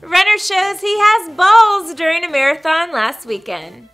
Runner shows he has balls during a marathon last weekend.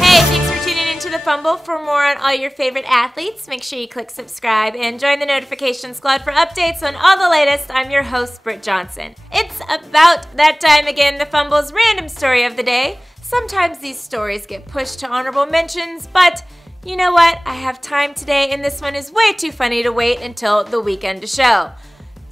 Hey, thanks for tuning into The Fumble. For more on all your favorite athletes, make sure you click subscribe and join the notification squad for updates on all the latest. I'm your host, Britt Johnson. It's about that time again, The Fumble's random story of the day. Sometimes these stories get pushed to honorable mentions, but you know what? I have time today, and this one is way too funny to wait until the weekend to show.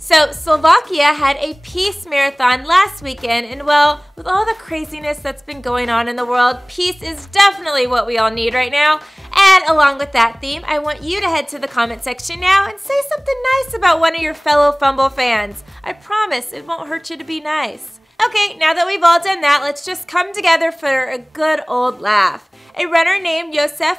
So, Slovakia had a peace marathon last weekend, and well, with all the craziness that's been going on in the world, peace is definitely what we all need right now. And along with that theme, I want you to head to the comment section now and say something nice about one of your fellow Fumble fans. I promise it won't hurt you to be nice. Okay, now that we've all done that, let's just come together for a good old laugh. A runner named Jozef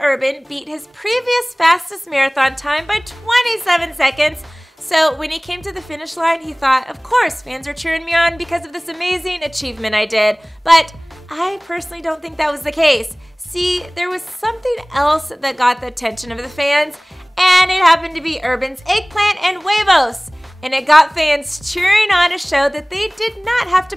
Urban beat his previous fastest marathon time by 27 seconds. So when he came to the finish line, he thought, of course, fans are cheering me on because of this amazing achievement I did. But I personally don't think that was the case. See, there was something else that got the attention of the fans, and it happened to be Urban's eggplant and huevos and it got fans cheering on a show that they did not have to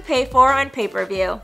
pay for on pay-per-view.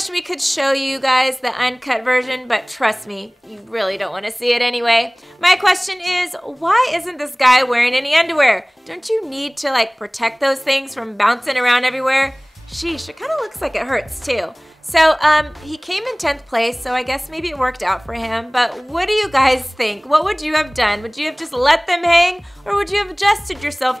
Wish we could show you guys the uncut version, but trust me, you really don't want to see it anyway. My question is, why isn't this guy wearing any underwear? Don't you need to like protect those things from bouncing around everywhere? Sheesh, it kind of looks like it hurts too. So um, he came in 10th place, so I guess maybe it worked out for him. But what do you guys think? What would you have done? Would you have just let them hang, or would you have adjusted yourself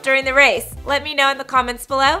during the race? Let me know in the comments below.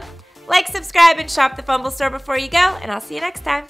Like, subscribe, and shop the Fumble Store before you go, and I'll see you next time.